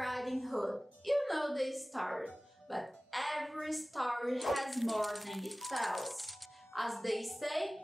Riding Hood. You know the story, but every story has more than it tells. As they say,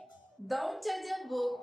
don't judge a book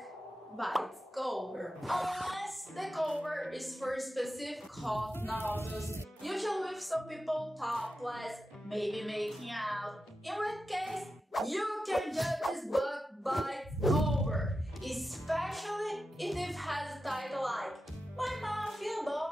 by its cover. Unless the cover is for specific hot novels, usually with some people topless, maybe making out. In which case, you can judge this book by its cover, especially if it has a title like My Mafia Boss,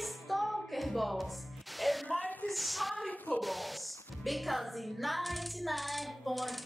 Stalker Boss, and My Psycho Boss. Because in 99.9%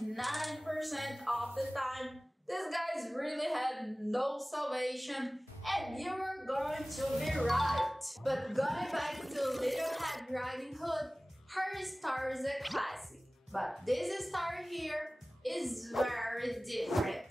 of the time, these guys really had no salvation and you are going to be right. But going back to Little Red Riding Hood, her story is a classic. But this story here is very different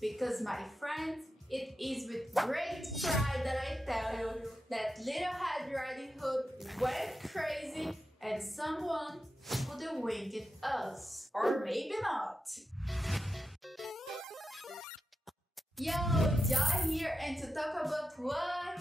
because my friends, it is with great pride that I tell you that Little Red Riding Hood went crazy and someone would have winked us. Or maybe not. Yo, Joy here and to talk about what?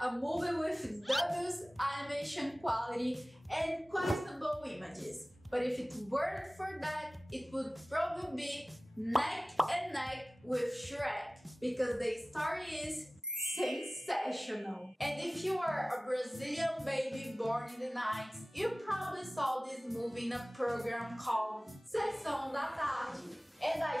A movie with dubious animation quality and questionable images. But if it weren't for that, it would probably be neck and neck with Shrek because the story is sensational. And if you are a Brazilian baby born in the 90s, you probably saw this movie in a program called Sessão da Tarde. And I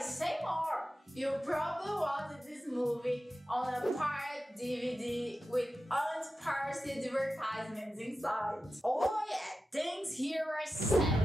say more, you probably watched this movie on a pirate DVD with unparted advertisements inside. Oh yeah, things here are savage.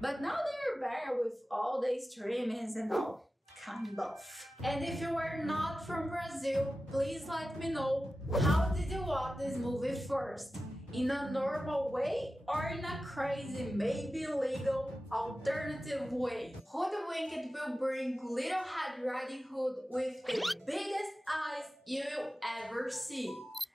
But now they're better with all the streamings and all kind of. And if you are not from Brazil, please let me know how did you watch this movie first? In a normal way or in a crazy, maybe legal, alternative way? Hoodwinked will bring Little Red Riding Hood with the biggest eyes you will ever see.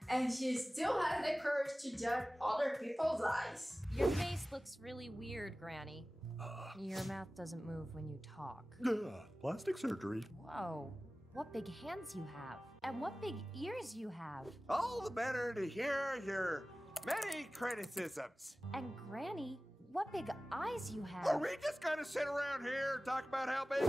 And she still has the courage to judge other people's eyes. Your face looks really weird, Granny. Uh, Your mouth doesn't move when you talk. ugh, plastic surgery. Whoa. What big hands you have. And what big ears you have. All the better to hear your many criticisms. And Granny, what big eyes you have. Are we just gonna sit around here and talk about how big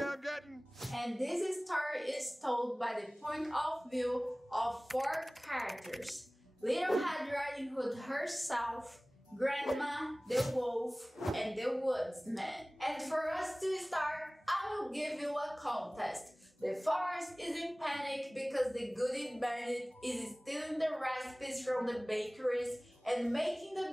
I'm getting? And this story is told by the point of view of four characters. Little Red Riding Hood herself, Grandma, the wolf, and the woodsman. And for us to start, I will give you a contest. The forest is in panic because the Goody Bandit is stealing the recipes from the bakeries and making the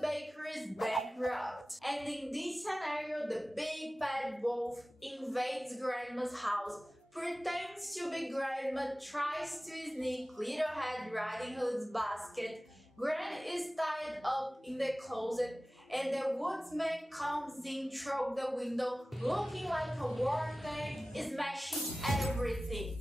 bakeries bankrupt. And in this scenario, the big bad wolf invades Grandma's house, pretends to be Grandma, tries to sneak Little Red Riding Hood's basket. Gran is tied up in the closet, and the woodsman comes in through the window, looking like a war tank, smashing everything.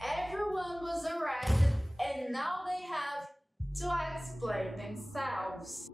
Everyone was arrested, and now they have to explain themselves.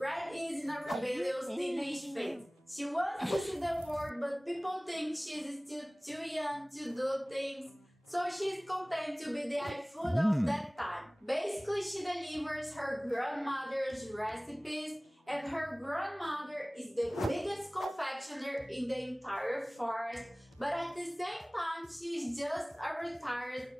Red is in a rebellious teenage phase. She wants to see the world, but people think she's still too young to do things, so she's content to be the iFood of Hmm. that time. Basically, she delivers her grandmother's recipes, and her grandmother is the biggest confectioner in the entire forest, but at the same time, she's just a retired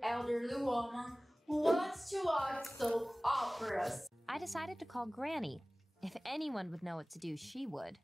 elderly woman who wants to watch soap operas. I decided to call Granny. If anyone would know what to do, she would.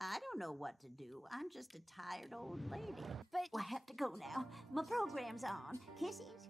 I don't know what to do. I'm just a tired old lady. But Well, I have to go now. My program's on. Kisses.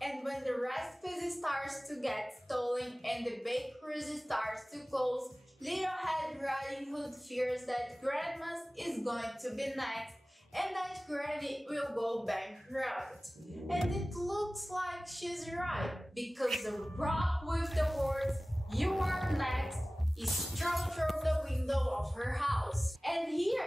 And when the recipes starts to get stolen and the bakeries starts to close, Little Red Riding Hood fears that Grandma's is going to be next and that Granny will go bankrupt. And it looks like she's right because the rock with the words "You are next" is thrown from the window of her house. And here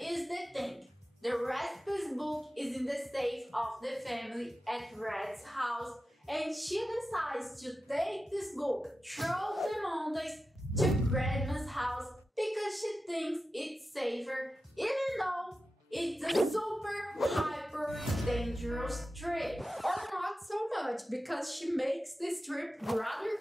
is the thing. The recipes book is in the safe of the family at Red's house, and she decides to take this book through the mountains to Grandma's house because she thinks it's safer, even though it's a super hyper dangerous trip. Or not so much because she makes this trip rather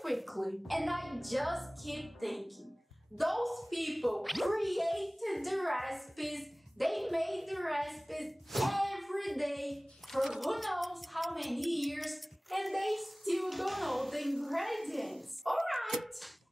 quickly. And I just keep thinking, those people created the recipes, they made the recipes every day for who knows how many years, and they still don't know the ingredients. Alright!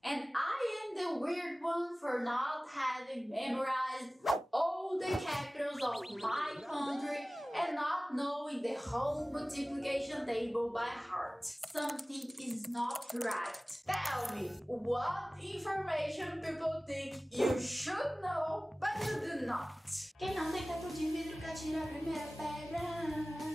And I am the weird one for not having memorized all the capitals of my country and not knowing the whole multiplication table by heart. Something is not right. Tell me, what information people think you should know, but you do not? Quem não tem teto de vidro a primeira pedra.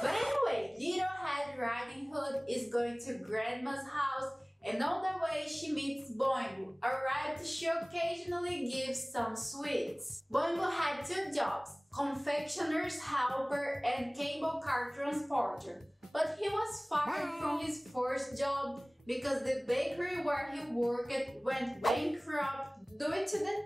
But anyway, Little Red Riding Hood is going to Grandma's house and on the way she meets Boingo, a rat she occasionally gives some sweets. Boingo had two jobs, confectioner's helper and cable car transporter. But he was fired from his first job because the bakery where he worked went bankrupt due to the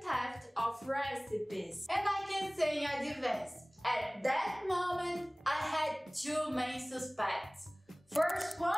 theft of recipes. And I can say in advance, at that moment I had two main suspects. First one,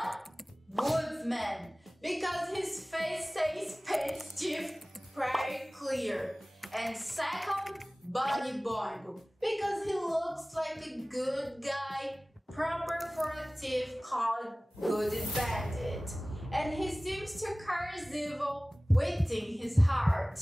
Woodsman because his face says Pet teeth very clear. And second, Bunny Boingo because he looks like a good guy, proper for a thief called Goody Bandit. And he seems to curse evil within his heart.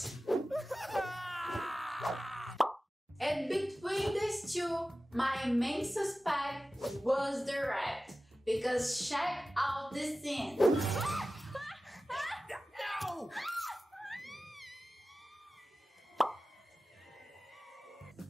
and between these two, my main suspect was the rat because check out this scene.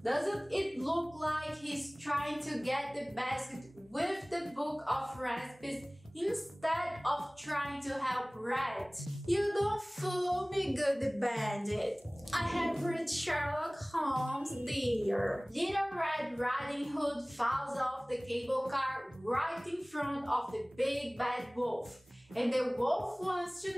Doesn't it look like he's trying to get the basket with the book of recipes instead of trying to help Red? You don't fool me, good bandit. I have read Sherlock Holmes, dear. Little Red Riding Hood falls off the cable car right in front of the big bad wolf and the wolf wants to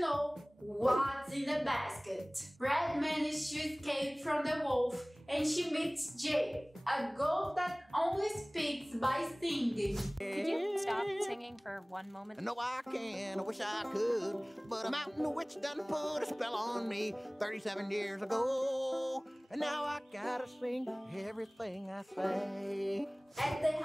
know what's in the basket. Red manages to escape from the wolf and she meets Jay, a goat that only speaks by singing. Could you stop singing for one moment? No, I can. I wish I could. But a mountain witch done put a spell on me 37 years ago. And now I gotta sing everything I say. At the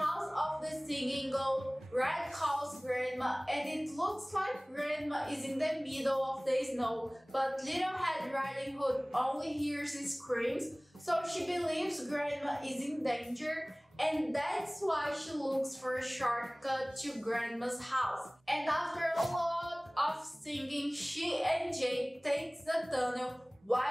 house of the singing goat, Red calls Grandma, and it looks like Grandma is in the middle of the snow, but Little Red Riding Hood only hears his screams, so she believes Grandma is in danger, and that's why she looks for a shortcut to Grandma's house. And after a lot of singing, she and Jay takes the tunnel while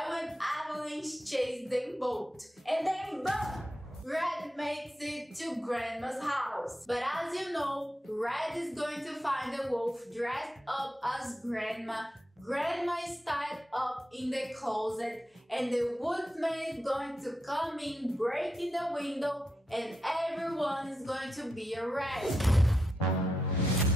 would avalanche chase them both. And then boom! Red makes it to Grandma's house. But as you know, Red is going to find the wolf dressed up as Grandma. Grandma is tied up in the closet and the woodsman is going to come in, breaking the window and everyone is going to be arrested.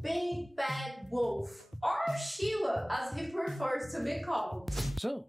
Big Bad Wolf, or Sheila as he prefers to be called. So,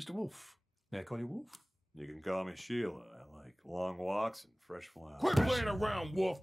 Mr. Wolf. May I call you Wolf? You can call me Sheila. I like long walks and fresh flowers. Quit playing around, Wolf.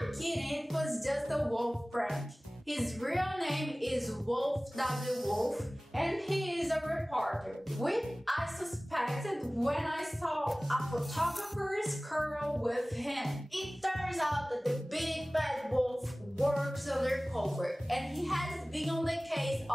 I'm kidding, it was just a wolf prank. His real name is Wolf W. Wolf, and he is a reporter, which I suspected when I saw a photographer's curl with him. It turns out that the big bad wolf works undercover, and he has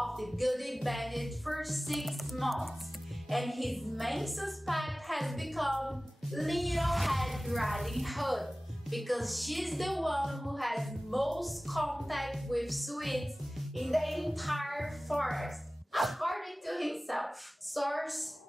of the Goody Bandit for six months and his main suspect has become Little Red Riding Hood because she's the one who has most contact with sweets in the entire forest, according to himself. Source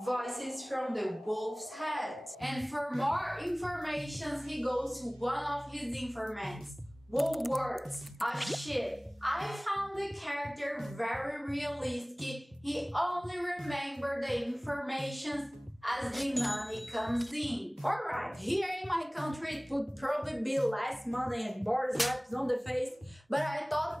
Voices from the Wolf's Head. And for more information, he goes to one of his informants, Woolworths, a ah, ship. I found the character very realistic. He only remembered the information as the money comes in. Alright, here in my country it would probably be less money and more slaps on the face, but I thought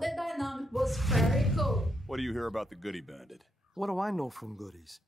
the dynamic was very cool. What do you hear about the Goody Bandit? What do I know from goodies?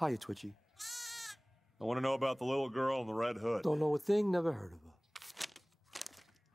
Hiya, Twitchy. I want to know about the little girl in the red hood. Don't know a thing, never heard of her.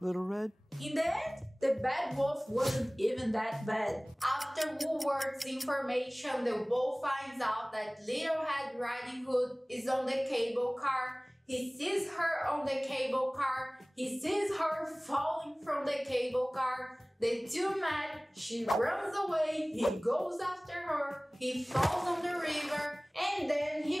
Little Red? In the end, the bad wolf wasn't even that bad. After Woolworth's information, the wolf finds out that Little Red Riding Hood is on the cable car. He sees her on the cable car. He sees her falling from the cable car. They two mad. She runs away. He goes after her. He falls on the river. And then he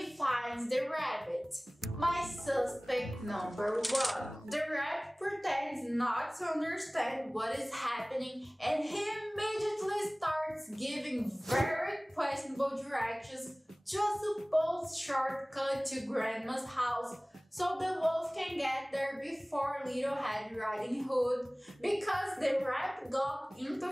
finds the rabbit. My suspect number one. The rat pretends not to understand what is happening and he immediately starts giving very questionable directions to a supposed shortcut to Grandma's house so the wolf can get there before Little Red Riding Hood because the rat got into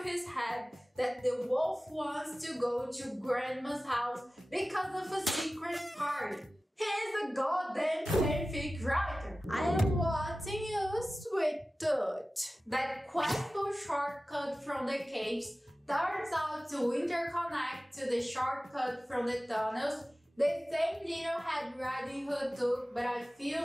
his head that the wolf wants to go to Grandma's house because of a secret party. He's a goddamn fanfic writer. I am watching you, sweet tooth. That questionable shortcut from the caves turns out to interconnect to the shortcut from the tunnels the same Little Red Riding Hood took but a few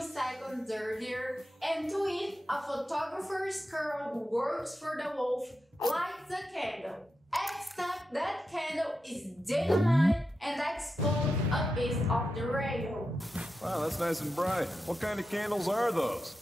seconds earlier, and to it, a photographer's girl who works for the wolf lights a candle. Except that candle is dynamite and explodes a piece of the rail. Wow, that's nice and bright. What kind of candles are those?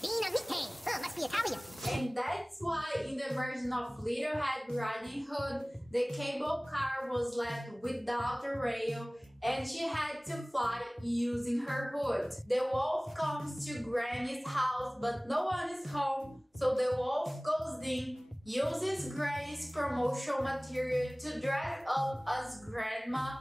Bean of methane. Huh, oh, must be Italian. And that's why in the version of Little Red Riding Hood, the cable car was left without a rail and she had to fly using her hood. The wolf comes to Granny's house, but no one is home, so the wolf goes in, uses Granny's promotional material to dress up as Grandma,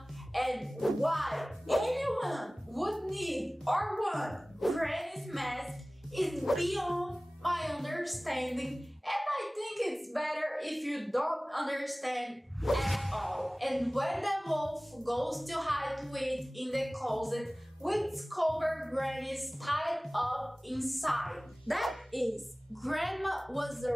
and why anyone would need or want Granny's mask is beyond my understanding and I think it's better if you don't understand at all. And when the wolf goes to hide with in the closet, we discover Granny's tied up inside. That is, Grandma was a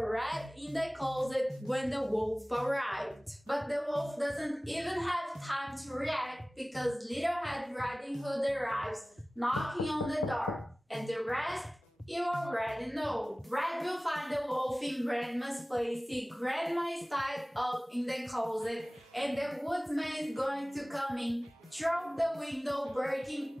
rat in the closet when the wolf arrived. But the wolf doesn't even have time to react because Little Red Riding Hood arrives, knocking on the door. And the rest you already know. Red will find the wolf in Grandma's place, see Grandma is tied up in the closet, and the woodsman is going to come in, drop the window, breaking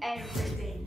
everything.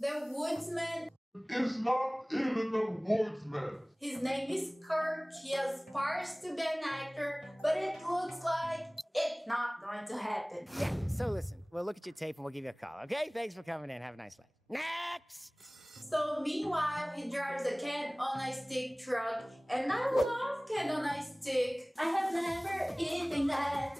The woodsman is not even a woodsman. His name is Kirk. He aspires to be an actor, but it looks like it's not going to happen. Yeah, so listen, we'll look at your tape and we'll give you a call, okay? Thanks for coming in. Have a nice life. Next! So meanwhile, he drives a can on a stick truck, and I love can on a stick. I have never eaten that.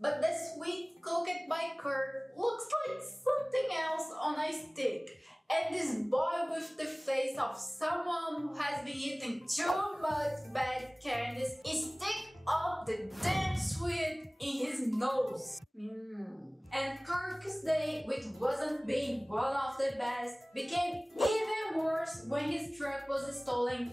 But the sweet cooked by Kirk looks like something else on a stick. And this boy with the face of someone who has been eating too much bad candies is stick up the damn sweet in his nose. Mm. And Kirk's day, which wasn't being one of the best, became even worse when his truck was stolen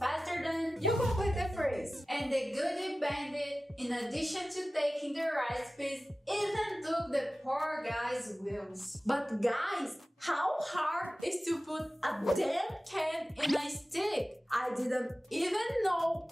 faster than you complete the phrase. And the goody bandit, in addition to taking the recipes, even took the poor guy's wheels. But guys, how hard is to put a damn can in a stick? I didn't even know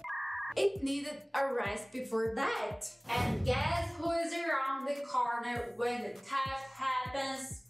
it needed a rest before that. And guess who is around the corner when the theft happens?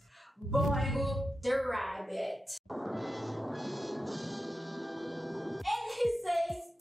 Boingo the rabbit.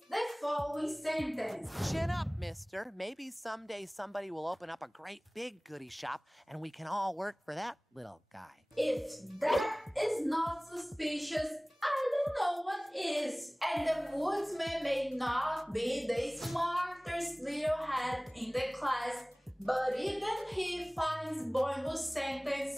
The following sentence. Chin up, mister. Maybe someday somebody will open up a great big goodie shop and we can all work for that little guy. If that is not suspicious, I don't know what is. And the woodsman may not be the smartest little head in the class, but even he finds Boingo's sentence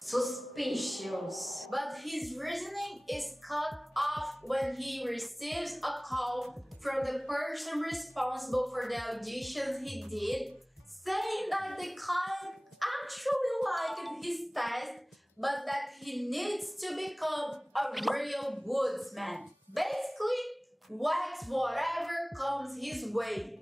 suspicious. But his reasoning is cut off when he receives a call from the person responsible for the auditions he did, saying that the client actually liked his test but that he needs to become a real woodsman. Basically, wax whatever comes his way.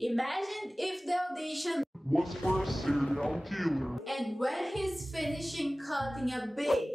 Imagine if the audition was for a serial killer. and when he's finishing cutting a big,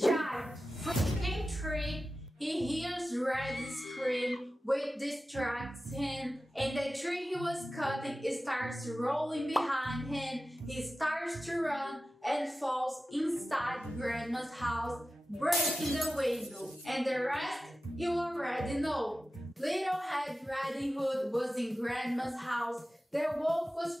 giant, freaking tree, he hears Red scream, which distracts him, and the tree he was cutting starts rolling behind him. He starts to run and falls inside Grandma's house, breaking the window. And the rest you already know. Little Red Riding Hood was in Grandma's house. The wolf was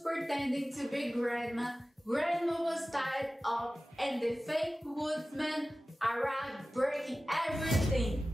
pretending to be Grandma. Grandma was tied up, and the fake woodsman arrived, breaking everything.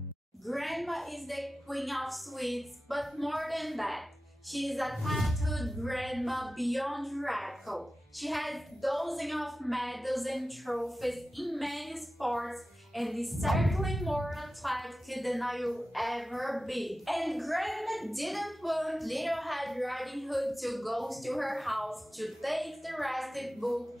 Grandma is the queen of sweets, but more than that, she is a tattooed grandma beyond radical. She has dozens of medals and trophies in many sports and is certainly more athletic than I'll ever be. And Grandma didn't want Little Red Riding Hood to go to her house to take the rested book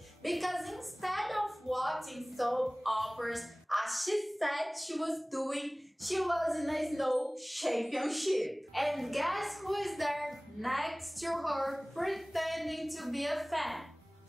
because instead of watching soap operas as she said she was doing, she was in a snow championship. And guess who is there next to her pretending to be a fan?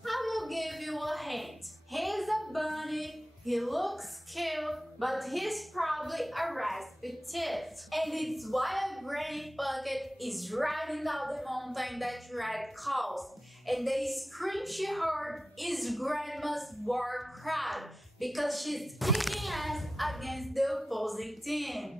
I will give you a hint. He's a bunny he looks cute, but he's probably a raspy tooth. And it's a Granny Puckett is riding down the mountain that Red calls. And the scream she heard is Grandma's war cry because she's kicking ass against the opposing team.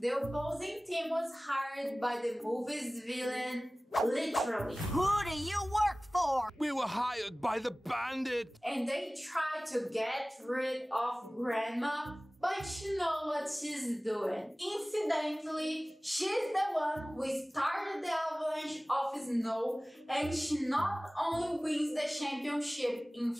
The opposing team was hired by the movie's villain, literally. Who do you work for? We were hired by the bandit. And they tried to get rid of Grandma, but you know what she's doing. Incidentally, she's the one who started the avalanche of snow, and she not only wins the championship in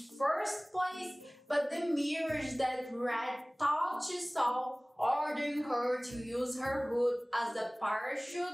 first place, but the mirrors that Red thought she saw ordering her to use her hood as a parachute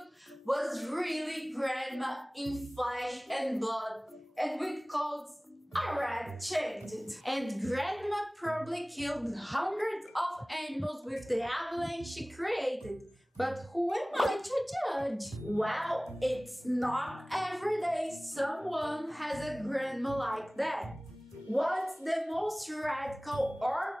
was really Grandma in flesh and blood and with clothes a red changed. And Grandma probably killed hundreds of animals with the avalanche she created. But who am I to judge? Well, it's not every day someone has a grandma like that. What's the most radical or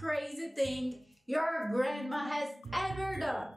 crazy thing your grandma has ever done?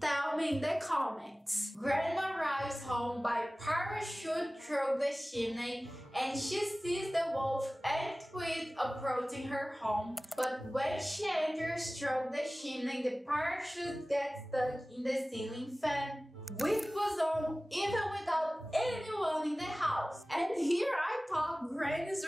Tell me in the comments. Grandma arrives home by parachute through the chimney and she sees the wolf and Tweet approaching her home. But when she enters through the chimney, the parachute gets stuck in the ceiling fan. Which was on even without anyone in the house. And here I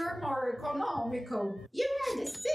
were more economical. You understand?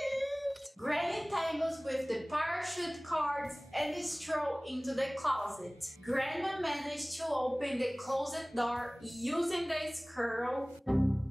Granny tangles with the parachute cards and is thrown into the closet. Grandma managed to open the closet door using the squirrel.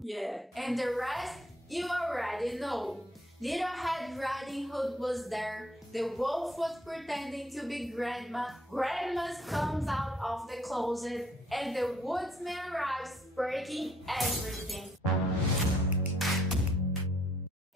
Yeah. And the rest you already know. Little Red Riding Hood was there. The wolf was pretending to be Grandma. Grandma comes out of the closet and the woodsman arrives breaking everything.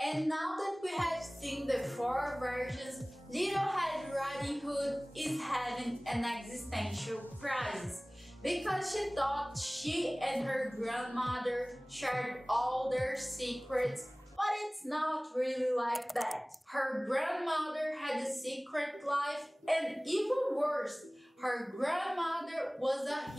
And now that we have seen the four versions, Little Red Riding Hood is having an existential crisis because she thought she and her grandmother shared all their secrets, but it's not really like that. Her grandmother had a secret life, and even worse, her grandmother was a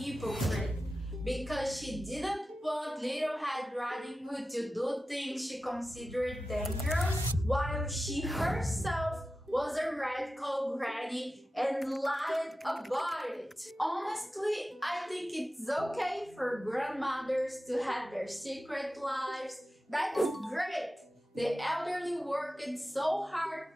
hypocrite because she didn't want Little Red Riding Hood to do things she considered dangerous, while she herself was a radical granny and lied about it. Honestly, I think it's okay for grandmothers to have their secret lives. That's great. The elderly worked so hard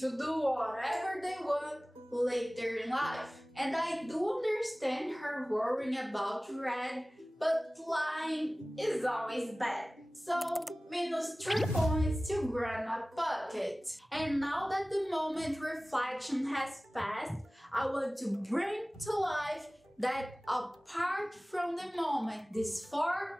to do whatever they want later in life. And I do understand her worrying about Red, but lying is always bad. So, minus 3 points to Grandma Puckett. And now that the moment reflection has passed, I want to bring to life that apart from the moment these four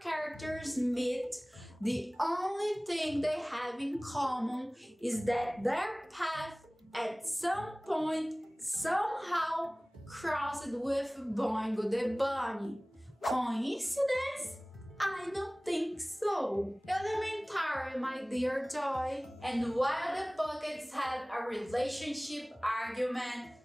characters meet, the only thing they have in common is that their path at some point somehow crossed with Boingo the Bunny. Coincidence? I don't think so. Elementary, my dear Joy. And while the Pucketts have a relationship argument,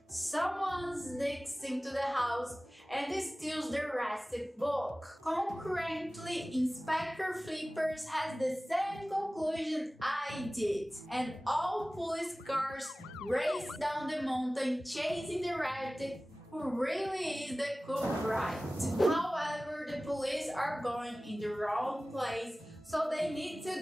someone sneaks into the house and steals the recipe book. Concurrently, Inspector Flippers has the same conclusion I did, and all police cars race down the mountain chasing the rabbit who really is the culprit. However, the police are going in the wrong place, so they need to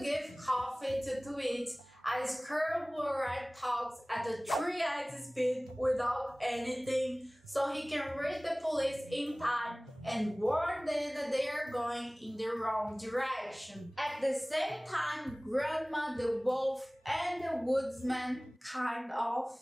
give coffee to Tweet as Colonel Red talks at a 3x speed without anything so he can reach the police in time and warn them that they are going in the wrong direction. At the same time, Grandma the wolf and the woodsman kind of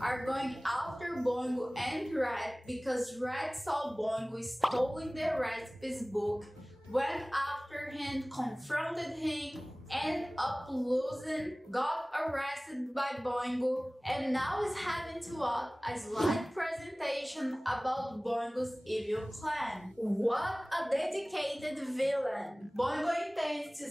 are going after Boingo and Red because Red saw Boingo stealing the recipes book, went after him, confronted him, ended up losing, got arrested by Boingo, and now is having to watch a slide presentation about Boingo's evil plan. What a dedicated villain! Boingo intends to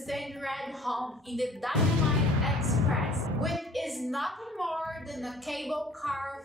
send Red home in the Dynamite Express, which is nothing more than a cable car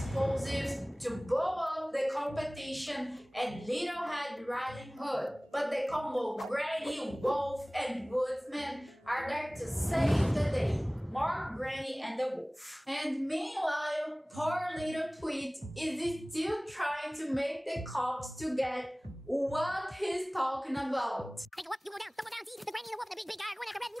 explosives to blow up the competition and Little Head Riding Hood. But the combo Granny, Wolf, and Woodsman are there to save the day. More Granny and the Wolf. And meanwhile, poor little Tweet is still trying to make the cops to get what he's talking about. Take a whoop, you go down, down, the granny the wolf the big, big guy going after red. We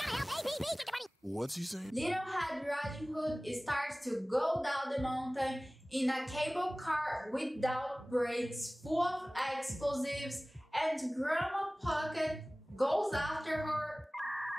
gotta help, APB, get the money. What's he saying? Little Head Riding Hood starts to go down the mountain in a cable car without brakes, full of explosives, and Grandma Puckett goes after her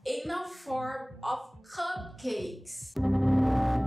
in a form of cupcakes.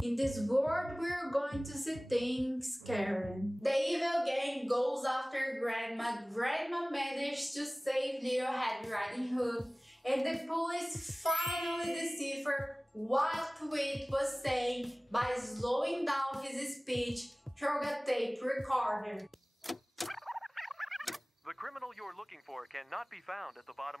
In this world, we're going to see things, Karen. The evil gang goes after Grandma. Grandma managed to save Little Head Riding Hood, and the police finally decipher what Tweet was saying by slowing down his speech through a tape recorder. The criminal you're looking for cannot be found at the bottom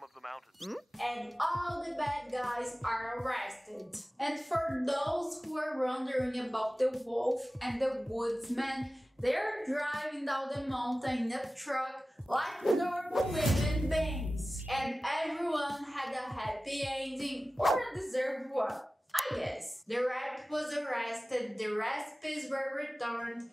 of the mountain. Hmm? and all the bad guys are arrested. And for those who are wondering about the wolf and the woodsman, they're driving down the mountain in a truck like normal living beings. And everyone had a happy ending or a deserved one. I guess. The rat was arrested, the recipes were returned,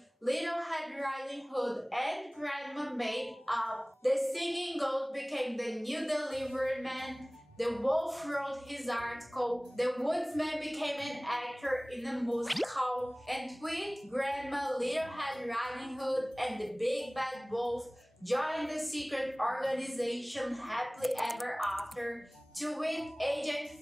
Little Head Riding Hood and Grandma made up, the singing goat became the new delivery man, the wolf wrote his article, the woodsman became an actor in a musical, and Tweet, Grandma, Little Head Riding Hood, and the Big Bad Wolf joined the secret organization Happily Ever After, to which Agent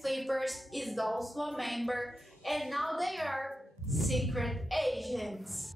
Flippers is also a member, and now they are secret agents.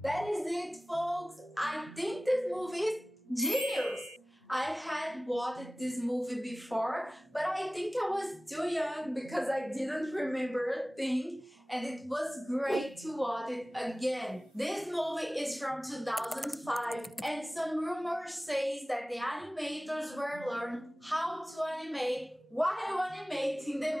That is it, folks. I think this movie is genius. I had watched this movie before, but I think I was too young because I didn't remember a thing, and it was great to watch it again. This movie is from 2005, and some rumors says that the animators were learned how to animate while animating the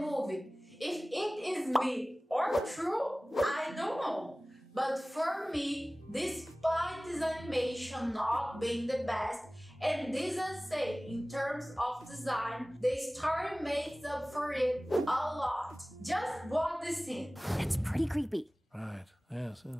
movie. If it is me or true, I don't know. But for me, despite this animation not being the best, and this say in terms of design, the story makes up for it a lot. Just watch the scene. It's pretty creepy. Right, yes, yes.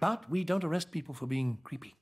But we don't arrest people for being creepy.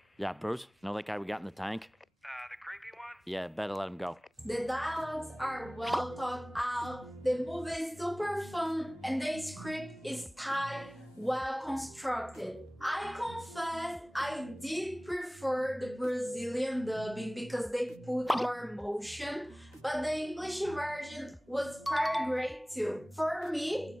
Yeah, Bruce, know that guy we got in the tank? Uh, the creepy one? Yeah, better let him go. The dialogues are well thought out, the movie is super fun, and the script is tight, well constructed. I confess I did prefer the Brazilian dubbing because they put more emotion, but the English version was pretty great too. For me,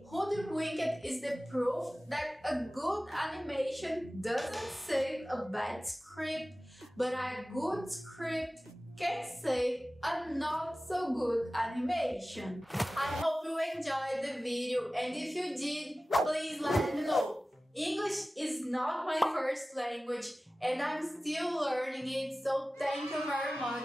Hoodwinked is the proof that a good animation doesn't save a bad script, but a good script can save a not so good animation. I hope you enjoyed the video and if you did, please let me know. English is not my first language and I'm still learning it, so thank you very much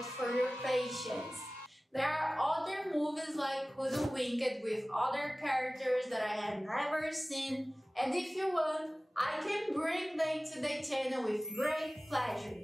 for your patience. There are other movies like Hoodwinked with other characters that I have never seen, and if you want, I can bring them to the channel with great pleasure.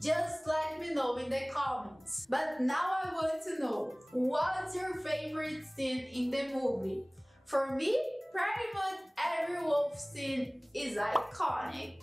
Just let me know in the comments. But now I want to know, what's your favorite scene in the movie? For me, pretty much every wolf scene is iconic.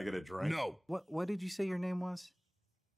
I get a drink? No. What What did you say your name was?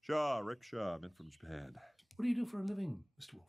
Shaw, Rick Shaw. I'm in from Japan. What do you do for a living, Mr. Wolf?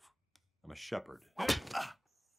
I'm a shepherd. Ah.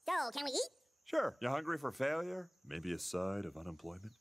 So, can we eat? Sure. You hungry for failure? Maybe a side of unemployment?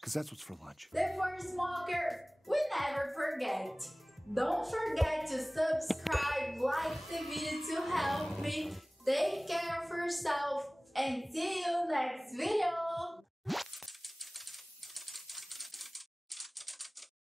Because that's what's for lunch. Therefore, smoker, we never forget. Don't forget to subscribe, like the video to help me. Take care of yourself and see you next video.